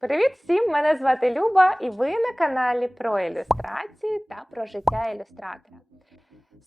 Привіт всім! Мене звати Люба, і ви на каналі про ілюстрації та про життя ілюстратора.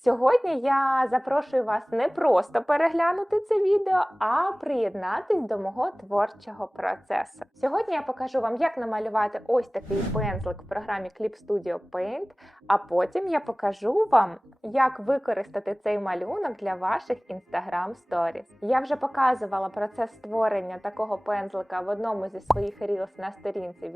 Сьогодні я запрошую вас не просто переглянути це відео, а приєднатись до мого творчого процесу. Сьогодні я покажу вам, як намалювати ось такий пензлик в програмі Clip Studio Paint, а потім я покажу вам, як використати цей малюнок для ваших Instagram Stories. Я вже показувала процес створення такого пензлика в одному зі своїх Reels на сторінці в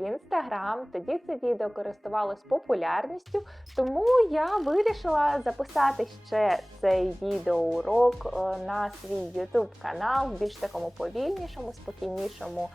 Instagram. Тоді це відео користувалось популярністю, тому я вирішила записати ще цей відеоурок е, на свій YouTube канал в більш такому повільнішому, спокійнішому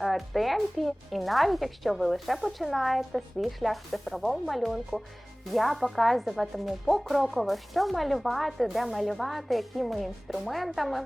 е, темпі. І навіть якщо ви лише починаєте свій шлях в цифровому малюнку, я показуватиму покроково, що малювати, де малювати, якими інструментами.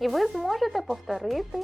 І ви зможете повторити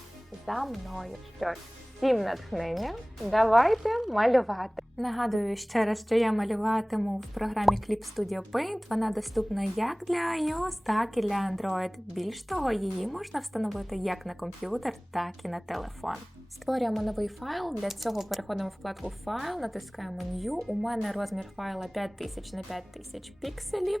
за мною. Що ж, всім натхнення, давайте малювати. Нагадую ще раз, що я малюватиму в програмі Clip Studio Paint. Вона доступна як для iOS, так і для Android. Більш того, її можна встановити як на комп'ютер, так і на телефон. Створюємо новий файл. Для цього переходимо в вкладку Файл, натискаємо New. У мене розмір файла 5000 на 5000 пікселів.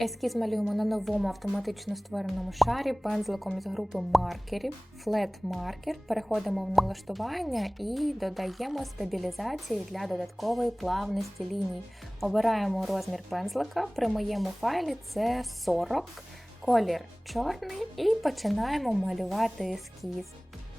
Ескіз малюємо на новому автоматично створеному шарі пензликом із групи маркерів, Flat Marker. Переходимо в налаштування і додаємо стабілізації для додаткової плавності ліній. Обираємо розмір пензлика. При моєму файлі це 40, колір чорний, і починаємо малювати ескіз.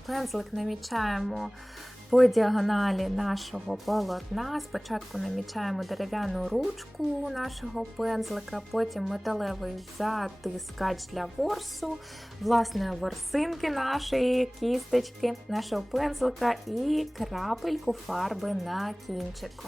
Пензлик намічаємо по діагоналі нашого полотна. Спочатку намічаємо дерев'яну ручку нашого пензлика, потім металевий затискач для ворсу, власне, ворсинки нашої кісточки, нашого пензлика і крапельку фарби на кінчику.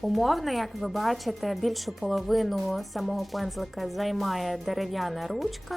Умовно, як ви бачите, більшу половину самого пензлика займає дерев'яна ручка,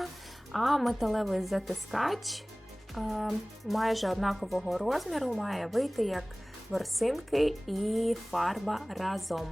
а металевий затискач майже однакового розміру має вийти як ворсинки і фарба разом.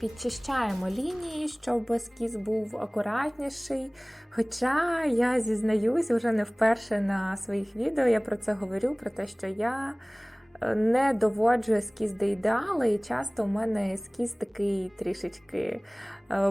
Підчищаємо лінії, щоб ескіз був акуратніший. Хоча я зізнаюсь, вже не вперше на своїх відео я про це говорю, про те, що я не доводжу ескіз до ідеалу, і часто у мене ескіз такий трішечки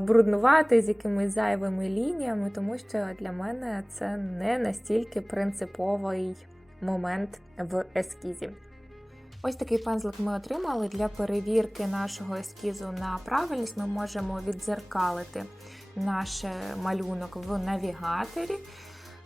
бруднуватий з якимись зайвими лініями, тому що для мене це не настільки принциповий момент в ескізі. Ось такий пензлик ми отримали для перевірки нашого ескізу на правильність. Ми можемо віддзеркалити наш малюнок в навігаторі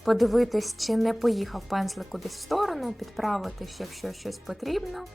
подивитись, чи не поїхав пензлик кудись в сторону, підправити, якщо щось потрібно.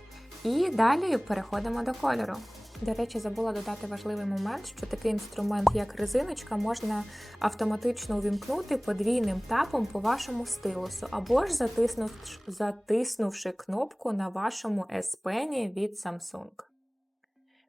І далі переходимо до кольору. До речі, забула додати важливий момент, що такий інструмент, як резиночка, можна автоматично увімкнути подвійним тапом по вашому стилусу, або ж затиснувши, затиснувши кнопку на вашому S-Pen від Samsung.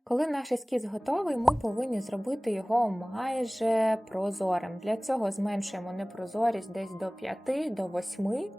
Коли наш ескіз готовий, ми повинні зробити його майже прозорим. Для цього зменшуємо непрозорість десь до 5 до 8.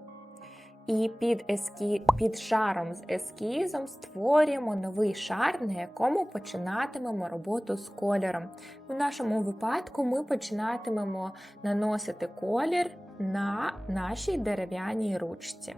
І під ескі... під шаром з ескізом створюємо новий шар, на якому починатимемо роботу з кольором. У нашому випадку ми починатимемо наносити колір на нашій дерев'яній ручці.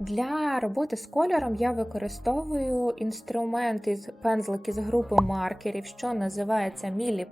Для роботи з кольором я використовую інструмент із пензлики з групи маркерів, що називається Мілі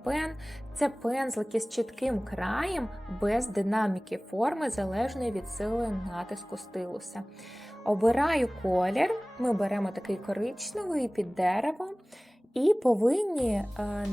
Це пензлики з чітким краєм без динаміки форми, залежної від сили натиску стилуса. Обираю колір, ми беремо такий коричневий під дерево. І повинні е,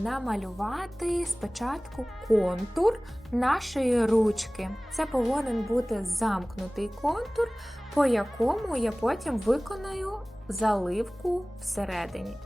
намалювати спочатку контур нашої ручки. Це повинен бути замкнутий контур, по якому я потім виконаю заливку всередині.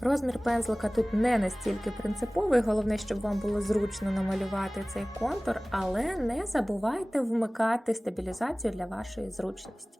Розмір пензлика тут не настільки принциповий, головне, щоб вам було зручно намалювати цей контур, але не забувайте вмикати стабілізацію для вашої зручності.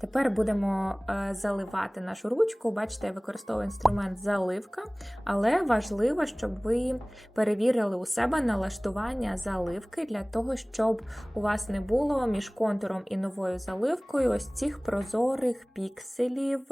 Тепер будемо е, заливати нашу ручку. Бачите, я використовую інструмент заливка, але важливо, щоб ви перевірили у себе налаштування заливки для того, щоб у вас не було між контуром і новою заливкою ось цих прозорих пікселів,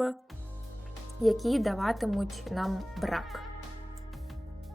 які даватимуть нам брак.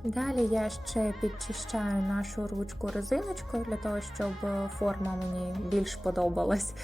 Далі я ще підчищаю нашу ручку резиночкою для того, щоб форма мені більш подобалась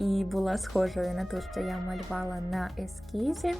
і була схожою на ту, що я малювала на ескізі.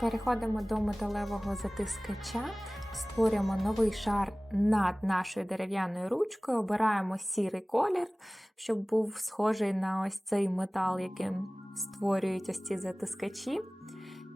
Переходимо до металевого затискача, створюємо новий шар над нашою дерев'яною ручкою, обираємо сірий колір, щоб був схожий на ось цей метал, яким створюють ось ці затискачі.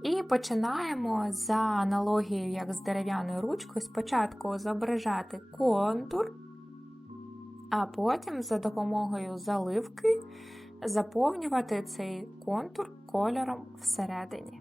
І починаємо за аналогією, як з дерев'яною ручкою, спочатку зображати контур, а потім за допомогою заливки заповнювати цей контур кольором всередині.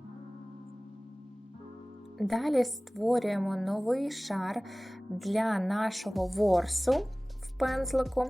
Далі створюємо новий шар для нашого ворсу в пензлику.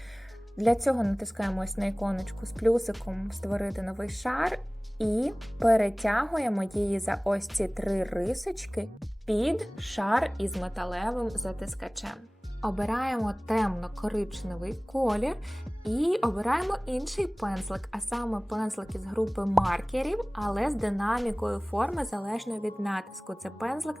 Для цього натискаємо ось на іконочку з плюсиком Створити новий шар і перетягуємо її за ось ці три рисочки під шар із металевим затискачем. Обираємо темно-коричневий колір і обираємо інший пензлик, а саме пензлик із групи маркерів, але з динамікою форми залежно від натиску. Це пензлик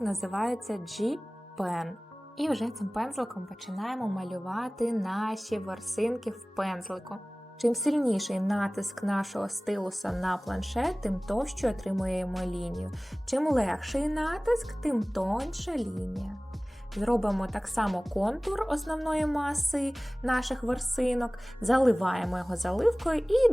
називається G-Pen. І вже цим пензликом починаємо малювати наші ворсинки в пензлику. Чим сильніший натиск нашого стилуса на планшет, тим товщу отримуємо лінію. Чим легший натиск, тим тонша лінія. Зробимо так само контур основної маси наших ворсинок, заливаємо його заливкою і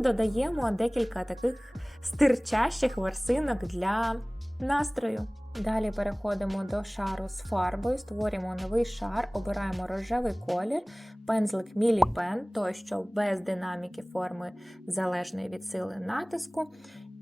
додаємо декілька таких стирчащих ворсинок для настрою. Далі переходимо до шару з фарбою, створюємо новий шар, обираємо рожевий колір, пензлик Мілі Пен, той, що без динаміки форми залежної від сили натиску.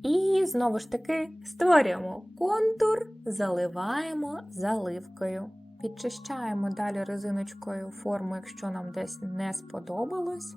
І знову ж таки створюємо контур, заливаємо заливкою. Підчищаємо далі резиночкою форму, якщо нам десь не сподобалось,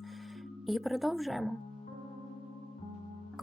і продовжуємо.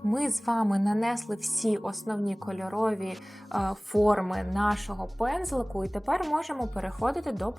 Ми з вами нанесли всі основні кольорові е, форми нашого пензлику, і тепер можемо переходити до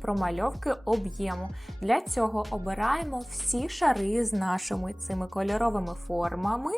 промальовки об'єму. Для цього обираємо всі шари з нашими цими кольоровими формами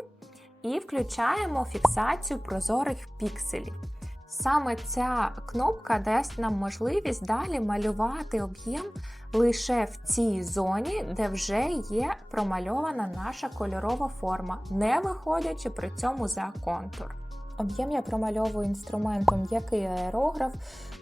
і включаємо фіксацію прозорих пікселів. Саме ця кнопка дасть нам можливість далі малювати об'єм лише в цій зоні, де вже є промальована наша кольорова форма, не виходячи при цьому за контур. Об'єм я промальовую інструментом який аерограф.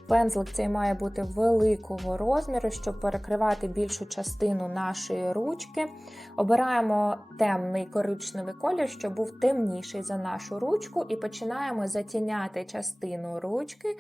Пензлик цей має бути великого розміру, щоб перекривати більшу частину нашої ручки. Обираємо темний коричневий колір, щоб був темніший за нашу ручку, і починаємо затіняти частину ручки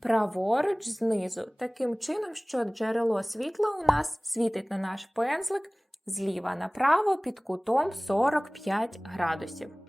праворуч знизу, таким чином, що джерело світла у нас світить на наш пензлик зліва направо під кутом 45 градусів.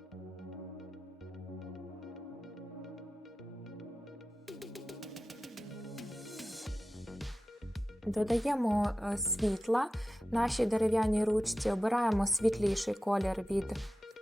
Додаємо е, світла нашій дерев'яній ручці, обираємо світліший колір від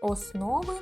основи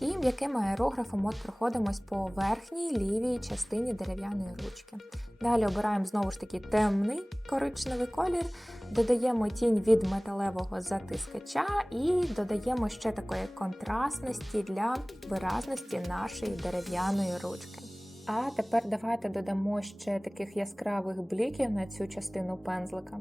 і м'яким аерографом от проходимось по верхній лівій частині дерев'яної ручки. Далі обираємо знову ж таки темний коричневий колір, додаємо тінь від металевого затискача і додаємо ще такої контрастності для виразності нашої дерев'яної ручки. А тепер давайте додамо ще таких яскравих бліків на цю частину пензлика.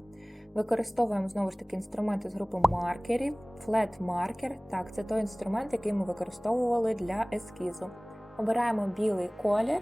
Використовуємо знову ж таки інструменти з групи маркерів, Flat Marker. Так, це той інструмент, який ми використовували для ескізу. Обираємо білий колір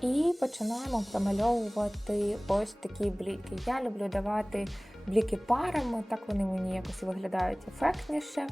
і починаємо промальовувати ось такі бліки. Я люблю давати бліки парами, так вони мені якось виглядають ефектніше.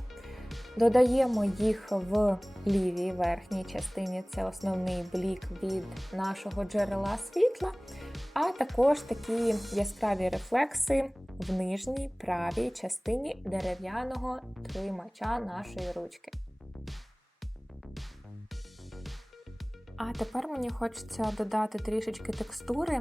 Додаємо їх в лівій верхній частині, це основний блік від нашого джерела світла, а також такі яскраві рефлекси в нижній правій частині дерев'яного тримача нашої ручки. А тепер мені хочеться додати трішечки текстури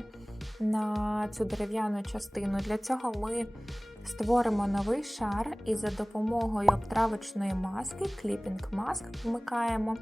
на цю дерев'яну частину. Для цього ми створимо новий шар і за допомогою обтравочної маски, кліпінг маск вмикаємо,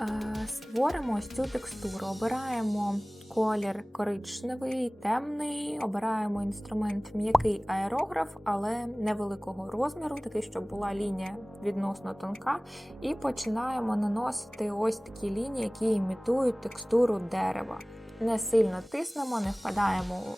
е, створимо ось цю текстуру. Обираємо колір коричневий, темний, обираємо інструмент м'який аерограф, але невеликого розміру, такий, щоб була лінія відносно тонка. І починаємо наносити ось такі лінії, які імітують текстуру дерева. не сильно тиснемо, не впадаємо у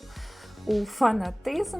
фанатизм,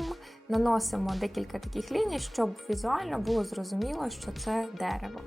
наносимо декілька таких ліній, щоб візуально було зрозуміло, що це дерево.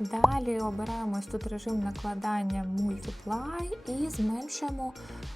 Далі обираємо ось тут режим накладання Multiply і зменшуємо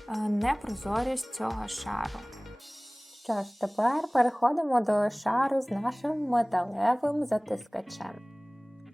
е, непрозорість цього шару. Що ж, тепер переходимо до шару з нашим металевим затискачем.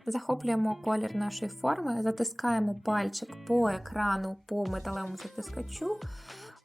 Захоплюємо колір нашої форми, затискаємо пальчик по екрану по металевому затискачу.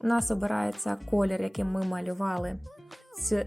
У нас обирається колір, яким ми малювали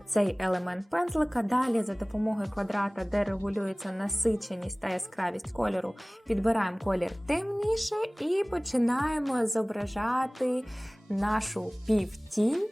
цей елемент пензлика. Далі за допомогою квадрата, де регулюється насиченість та яскравість кольору, підбираємо колір темніше і починаємо зображати нашу півтінь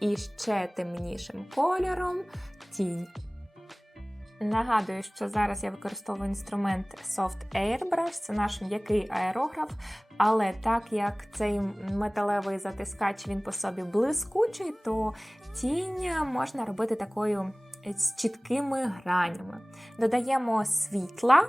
і ще темнішим кольором тінь. Нагадую, що зараз я використовую інструмент Soft Airbrush, це наш м'який аерограф, але так як цей металевий затискач він по собі блискучий, то тінь можна робити такою з чіткими гранями. Додаємо світла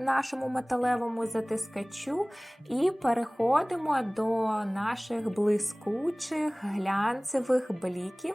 нашому металевому затискачу і переходимо до наших блискучих глянцевих бліків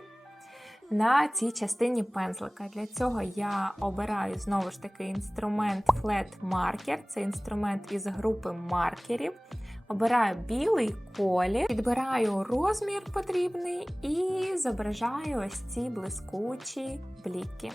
на цій частині пензлика. Для цього я обираю знову ж таки інструмент Flat Marker, це інструмент із групи маркерів. Обираю білий колір, підбираю розмір потрібний і зображаю ось ці блискучі бліки.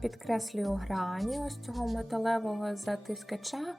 Підкреслюю грані ось цього металевого затискача,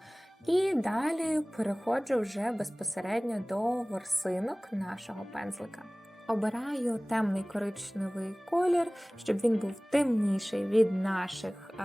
і далі переходжу вже безпосередньо до ворсинок нашого пензлика. Обираю темний коричневий колір, щоб він був темніший від наших е,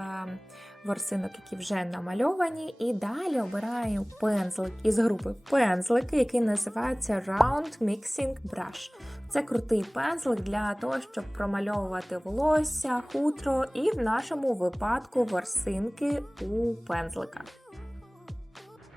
ворсинок, які вже намальовані. І далі обираю пензлик із групи пензлики, який називається Round Mixing Brush. Це крутий пензлик для того, щоб промальовувати волосся, хутро і в нашому випадку ворсинки у пензлика.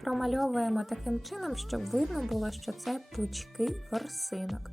Промальовуємо таким чином, щоб видно було, що це пучки ворсинок.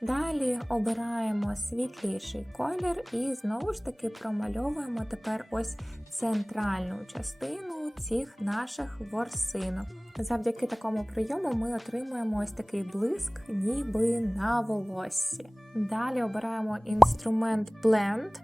Далі обираємо світліший колір і знову ж таки промальовуємо тепер ось центральну частину цих наших ворсинок. Завдяки такому прийому ми отримуємо ось такий блиск, ніби на волоссі. Далі обираємо інструмент Blend,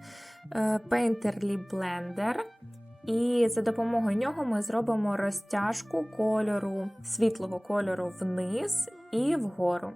е, Painterly Blender. І за допомогою нього ми зробимо розтяжку кольору, світлого кольору вниз і вгору.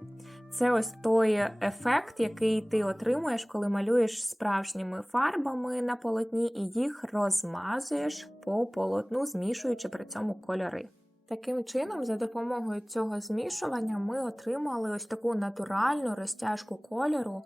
Це ось той ефект, який ти отримуєш, коли малюєш справжніми фарбами на полотні і їх розмазуєш по полотну, змішуючи при цьому кольори. Таким чином, за допомогою цього змішування, ми отримали ось таку натуральну розтяжку кольору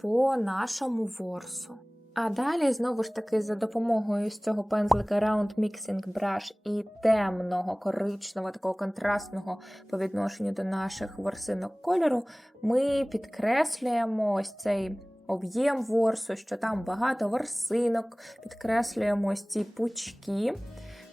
по нашому ворсу. А далі, знову ж таки, за допомогою з цього пензлика Round Mixing Brush і темного, коричневого, такого контрастного по відношенню до наших ворсинок кольору, ми підкреслюємо ось цей об'єм ворсу, що там багато ворсинок, підкреслюємо ось ці пучки,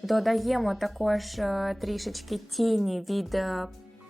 додаємо також е, трішечки тіні від е,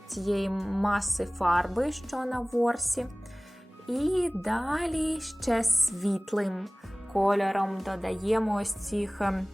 цієї маси фарби, що на ворсі. І далі ще світлим кольором додаємо ось цих ем,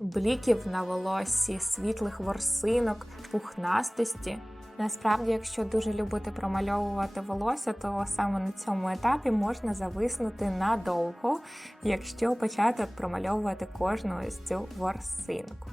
бліків на волоссі, світлих ворсинок, пухнастості. Насправді, якщо дуже любити промальовувати волосся, то саме на цьому етапі можна зависнути надовго, якщо почати промальовувати кожну ось цю ворсинку.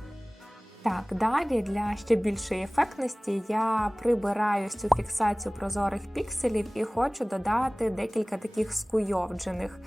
Так, далі для ще більшої ефектності я прибираю цю фіксацію прозорих пікселів і хочу додати декілька таких скуйовджених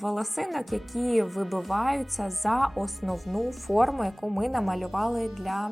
волосинок, які вибиваються за основну форму, яку ми намалювали для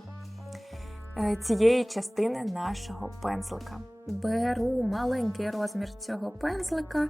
е, цієї частини нашого пензлика. Беру маленький розмір цього пензлика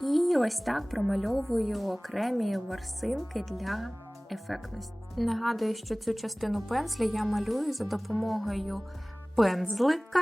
і ось так промальовую окремі ворсинки для ефектності. Нагадую, що цю частину пензля я малюю за допомогою пензлика,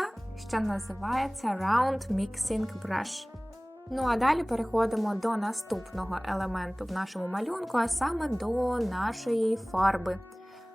що називається Round Mixing Brush. Ну а далі переходимо до наступного елементу в нашому малюнку, а саме до нашої фарби.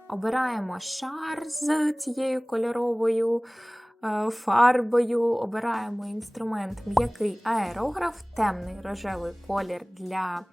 Обираємо шар з цією кольоровою е, фарбою, обираємо інструмент м'який аерограф, темний рожевий колір для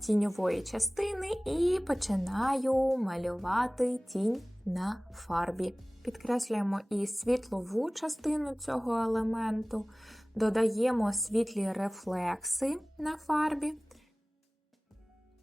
тіньової частини і починаю малювати тінь на фарбі. Підкреслюємо і світлову частину цього елементу, додаємо світлі рефлекси на фарбі.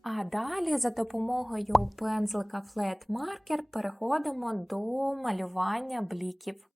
А далі за допомогою пензлика Flat Marker переходимо до малювання бліків.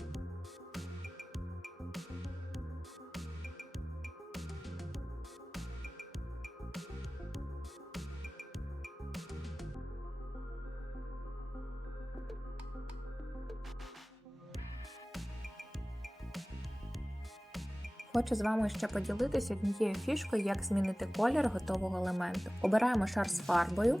Хочу з вами ще поділитися однією фішкою, як змінити колір готового елементу. Обираємо шар з фарбою,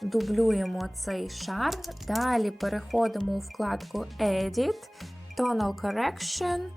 дублюємо цей шар, далі переходимо у вкладку Edit, Tonal Correction,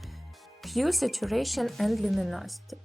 Hue Saturation and Luminosity.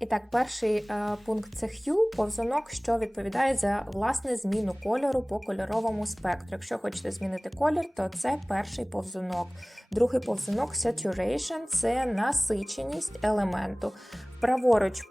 І так, перший е, пункт це Hue, повзунок, що відповідає за власне зміну кольору по кольоровому спектру. Якщо хочете змінити колір, то це перший повзунок. Другий повзунок Saturation це насиченість елементу. Праворуч,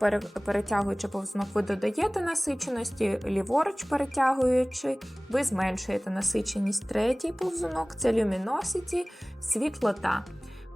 перетягуючи повзунок, ви додаєте насиченості, ліворуч перетягуючи, ви зменшуєте насиченість. Третій повзунок це Luminosity, світлота.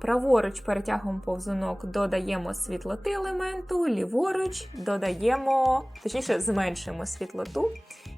Праворуч перетягуємо повзунок, додаємо світлоти елементу, ліворуч додаємо, точніше, зменшуємо світлоту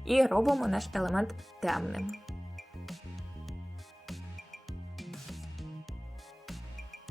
і робимо наш елемент темним.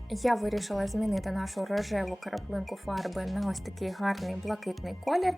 Я вирішила змінити нашу рожеву краплинку фарби на ось такий гарний блакитний колір.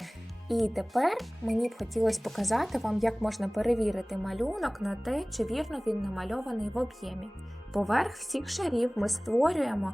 І тепер мені б хотілося показати вам, як можна перевірити малюнок на те, чи вірно він намальований в об'ємі. Поверх всіх шарів ми створюємо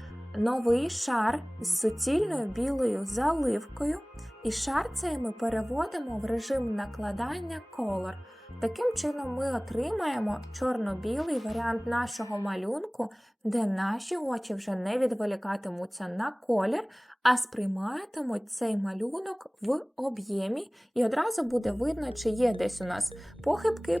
новий шар з суцільною білою заливкою, і шар цей ми переводимо в режим накладання Color. Таким чином, ми отримаємо чорно-білий варіант нашого малюнку, де наші очі вже не відволікатимуться на колір, а сприйматимуть цей малюнок в об'ємі, і одразу буде видно, чи є десь у нас похибки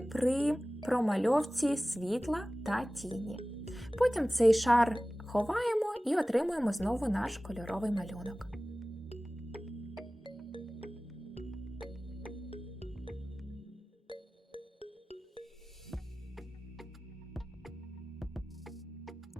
при промальовці світла та тіні. Потім цей шар ховаємо і отримуємо знову наш кольоровий малюнок.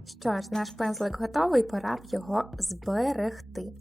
Що ж, наш пензлик готовий, пора б його зберегти.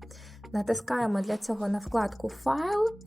Натискаємо для цього на вкладку Файл.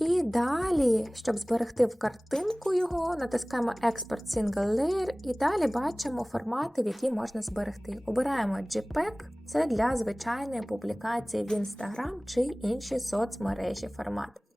І далі, щоб зберегти в картинку його, натискаємо Export Single Layer і далі бачимо формати, в які можна зберегти. Обираємо JPEG, це для звичайної публікації в Instagram чи інші соцмережі формат.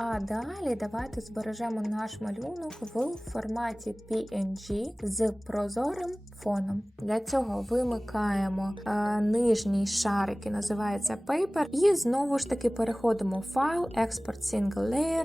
А далі давайте збережемо наш малюнок в форматі PNG з прозорим фоном. Для цього вимикаємо е, нижній шар, який називається Paper, і знову ж таки переходимо в файл Export Single Layer.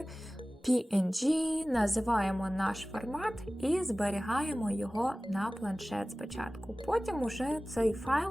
PNG, називаємо наш формат і зберігаємо його на планшет спочатку. Потім уже цей файл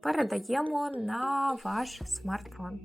передаємо на ваш смартфон.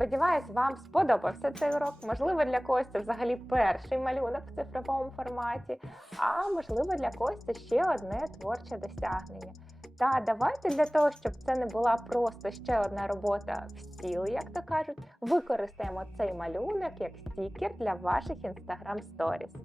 Сподіваюсь, вам сподобався цей урок. Можливо, для когось це взагалі перший малюнок в цифровому форматі, а можливо, для когось це ще одне творче досягнення. Та давайте для того, щоб це не була просто ще одна робота в стіл, як то кажуть, використаємо цей малюнок як стікер для ваших Instagram Stories.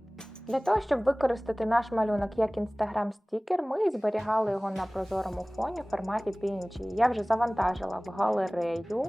Для того, щоб використати наш малюнок як Instagram стікер, ми зберігали його на прозорому фоні в форматі PNG. Я вже завантажила в галерею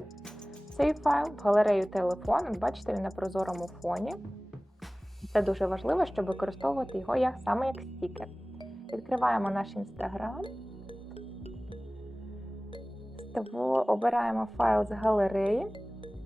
цей файл в галерею телефон. Бачите, він на прозорому фоні. Це дуже важливо, щоб використовувати його як, саме як стікер. Відкриваємо наш інстаграм, обираємо файл з галереї,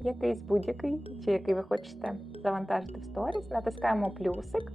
якийсь будь-який, чи який ви хочете завантажити в сторіс, натискаємо плюсик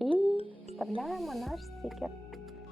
і вставляємо наш стікер.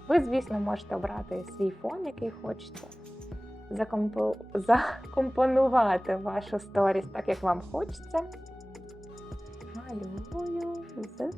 Ви, звісно, можете обрати свій фон, який хочете. Закомпо... Закомпонувати вашу сторіс так, як вам хочеться. Малюю з.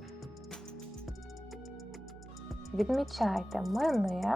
Відмічайте мене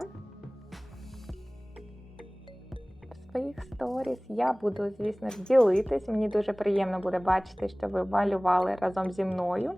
в своїх сторіс. Я буду, звісно ділитись. Мені дуже приємно буде бачити, що ви малювали разом зі мною.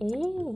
І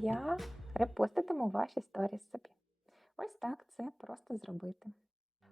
я репоститиму ваші сторіс собі. Ось так це просто зробити.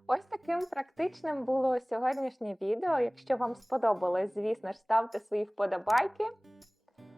Ось таким практичним було сьогоднішнє відео. Якщо вам сподобалось, звісно ж, ставте свої вподобайки.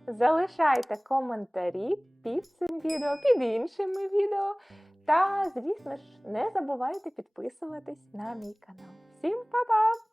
Залишайте коментарі під цим відео, під іншими відео. Та, звісно ж, не забувайте підписуватись на мій канал. Всім па-па!